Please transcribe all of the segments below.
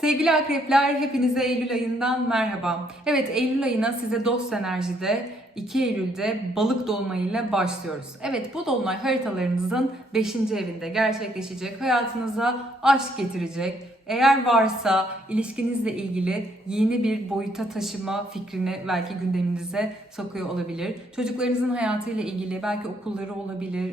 Sevgili akrepler, hepinize Eylül ayından merhaba. Evet, Eylül ayına size dost enerjide 2 Eylül'de balık dolunayıyla başlıyoruz. Evet, bu dolunay haritalarınızın 5. evinde gerçekleşecek. Hayatınıza aşk getirecek. Eğer varsa ilişkinizle ilgili yeni bir boyuta taşıma fikrini belki gündeminize sokuyor olabilir. Çocuklarınızın hayatıyla ilgili belki okulları olabilir,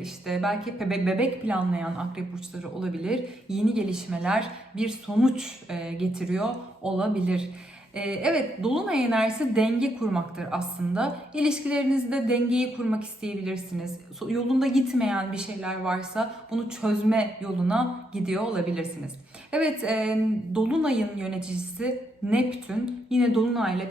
işte belki bebe- bebek planlayan akrep burçları olabilir. Yeni gelişmeler bir sonuç e, getiriyor olabilir. E, Evet, dolunay enerjisi denge kurmaktır aslında. İlişkilerinizde dengeyi kurmak isteyebilirsiniz. Yolunda gitmeyen bir şeyler varsa bunu çözme yoluna gidiyor olabilirsiniz. Evet, e, dolunayın yöneticisi Neptün yine dolunayla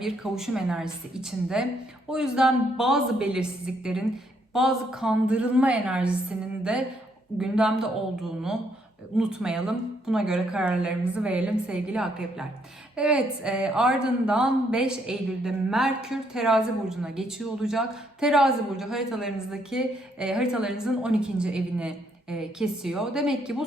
bir kavuşum enerjisi içinde. O yüzden bazı belirsizliklerin, bazı kandırılma enerjisinin de gündemde olduğunu unutmayalım. Buna göre kararlarımızı verelim sevgili akrepler. Evet e, ardından 5 Eylül'de Merkür terazi burcuna geçiyor olacak. Terazi burcu haritalarınızdaki e, haritalarınızın 12. evini e, kesiyor. Demek ki bu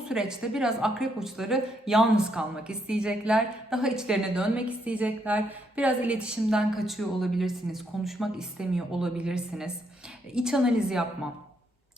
süreçte biraz akrep uçları yalnız kalmak isteyecekler. Daha içlerine dönmek isteyecekler. Biraz iletişimden kaçıyor olabilirsiniz. Konuşmak istemiyor olabilirsiniz. E, İç analiz yapma.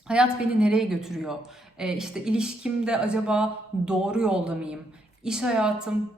Hayat beni nereye götürüyor? E, işte ilişkimde acaba doğru yolda mıyım? İş hayatım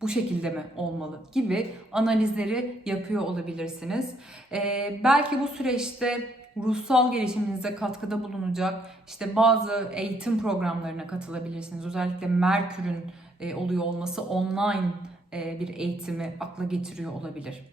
bu şekilde mi olmalı gibi analizleri yapıyor olabilirsiniz. E, belki bu süreçte ruhsal gelişiminize katkıda bulunacak işte bazı eğitim programlarına katılabilirsiniz. Özellikle Merkür'ün e, oluyor olması online e, bir eğitimi akla getiriyor olabilir.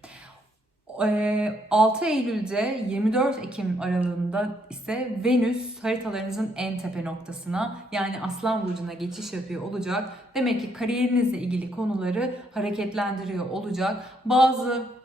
Ee, 6 Eylül'de 24 Ekim aralığında ise Venüs haritalarınızın en tepe noktasına yani Aslan Burcu'na geçiş yapıyor olacak. Demek ki kariyerinizle ilgili konuları hareketlendiriyor olacak. Bazı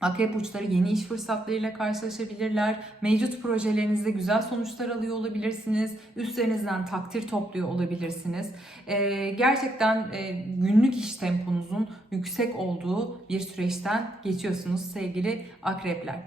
Akrep burçları yeni iş fırsatlarıyla karşılaşabilirler. Mevcut projelerinizde güzel sonuçlar alıyor olabilirsiniz. Üstlerinizden takdir topluyor olabilirsiniz. Ee, gerçekten e, günlük iş temponuzun yüksek olduğu bir süreçten geçiyorsunuz sevgili akrepler.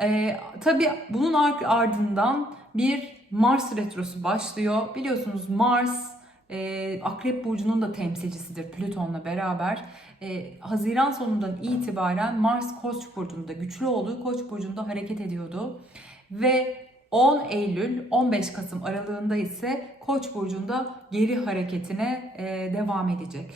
Ee, tabii bunun ar- ardından bir Mars retrosu başlıyor. Biliyorsunuz Mars e, Akrep Burcu'nun da temsilcisidir Plüton'la beraber. E, Haziran sonundan itibaren Mars Koç burcunda güçlü olduğu Koç burcunda hareket ediyordu. Ve 10 Eylül 15 Kasım aralığında ise Koç burcunda geri hareketine e, devam edecek.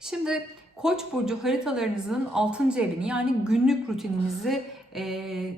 Şimdi Koç burcu haritalarınızın 6. evini yani günlük rutininizi e,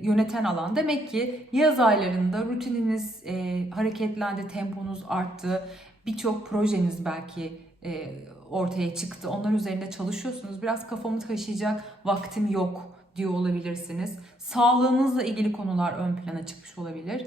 yöneten alan. Demek ki yaz aylarında rutininiz e, hareketlendi, temponuz arttı. Birçok projeniz belki e, ortaya çıktı. Onlar üzerinde çalışıyorsunuz. Biraz kafamı taşıyacak vaktim yok diyor olabilirsiniz. Sağlığınızla ilgili konular ön plana çıkmış olabilir.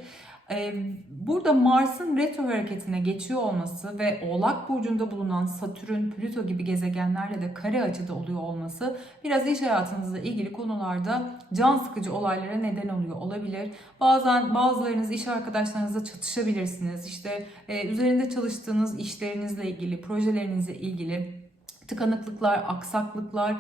Ee, Burada Mars'ın retro hareketine geçiyor olması ve Oğlak Burcu'nda bulunan Satürn, Plüto gibi gezegenlerle de kare açıda oluyor olması biraz iş hayatınızla ilgili konularda can sıkıcı olaylara neden oluyor olabilir. Bazen bazılarınız iş arkadaşlarınızla çatışabilirsiniz. İşte e, üzerinde çalıştığınız işlerinizle ilgili, projelerinizle ilgili tıkanıklıklar, aksaklıklar,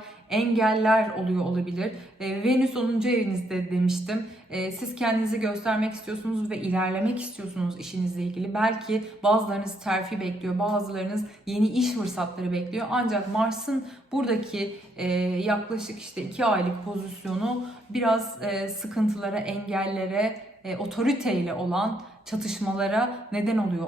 engeller oluyor olabilir. E, Venüs 10. evinizde demiştim. E, siz kendinizi göstermek istiyorsunuz ve ilerlemek istiyorsunuz işinizle ilgili. Belki bazılarınız terfi bekliyor, bazılarınız yeni iş fırsatları bekliyor. Ancak Mars'ın buradaki e, yaklaşık işte 2 aylık pozisyonu biraz e, sıkıntılara, engellere, e, otoriteyle olan çatışmalara neden oluyor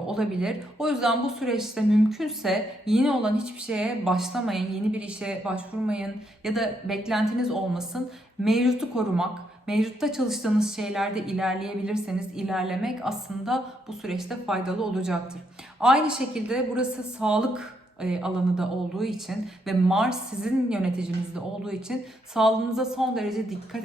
olabilir. O yüzden bu süreçte mümkünse yeni olan hiçbir şeye başlamayın, yeni bir işe başvurmayın ya da beklentiniz olmasın. Mevcutu korumak, mevcutta çalıştığınız şeylerde ilerleyebilirseniz ilerlemek aslında bu süreçte faydalı olacaktır. Aynı şekilde burası sağlık alanı da olduğu için ve Mars sizin yöneticinizde olduğu için sağlığınıza son derece dikkat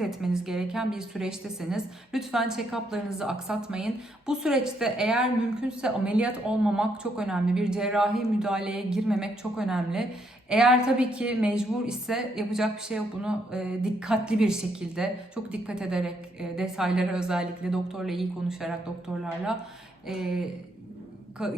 etmeniz gereken bir süreçtesiniz. Lütfen check-up'larınızı aksatmayın. Bu süreçte eğer mümkünse ameliyat olmamak çok önemli. Bir cerrahi müdahaleye girmemek çok önemli. Eğer tabii ki mecbur ise yapacak bir şey yok. Bunu e, dikkatli bir şekilde, çok dikkat ederek, e, detaylara özellikle doktorla iyi konuşarak doktorlarla e,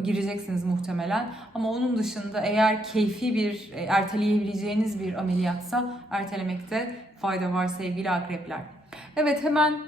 gireceksiniz muhtemelen. Ama onun dışında eğer keyfi bir, e, erteleyebileceğiniz bir ameliyatsa ertelemekte fayda var sevgili akrepler. Evet hemen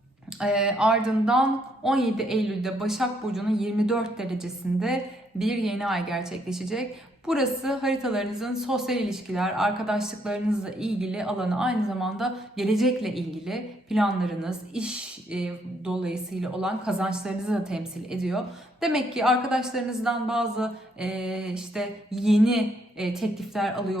e, ardından 17 Eylül'de Başak Burcu'nun 24 derecesinde bir yeni ay gerçekleşecek. Burası haritalarınızın sosyal ilişkiler, arkadaşlıklarınızla ilgili alanı aynı zamanda gelecekle ilgili planlarınız, iş e, dolayısıyla olan kazançlarınızı da temsil ediyor. Demek ki arkadaşlarınızdan bazı e, işte yeni teklifler alıyor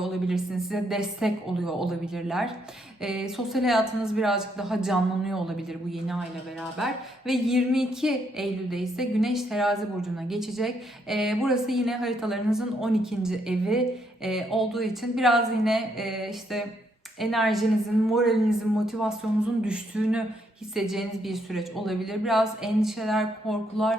olabilirsiniz. Size destek oluyor olabilirler. E, sosyal hayatınız birazcık daha canlanıyor olabilir bu yeni ayla beraber. Ve 22 Eylül'de ise Güneş Terazi Burcu'na geçecek. E, burası yine haritalarınızın 12. evi e, olduğu için biraz yine e, işte enerjinizin, moralinizin, motivasyonunuzun düştüğünü hissedeceğiniz bir süreç olabilir. Biraz endişeler, korkular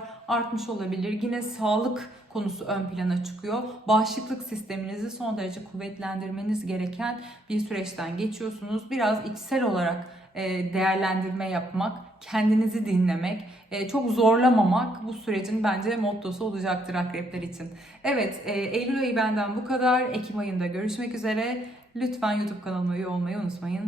artmış olabilir. Yine sağlık konusu ön plana çıkıyor. Bağışıklık sisteminizi son derece kuvvetlendirmeniz gereken bir süreçten geçiyorsunuz. Biraz içsel olarak e, değerlendirme yapmak, kendinizi dinlemek, e, çok zorlamamak bu sürecin bence mottosu olacaktır akrepler için. Evet, e, Eylül ayı benden bu kadar. Ekim ayında görüşmek üzere. Lütfen YouTube kanalıma üye olmayı unutmayın.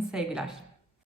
Sevgiler.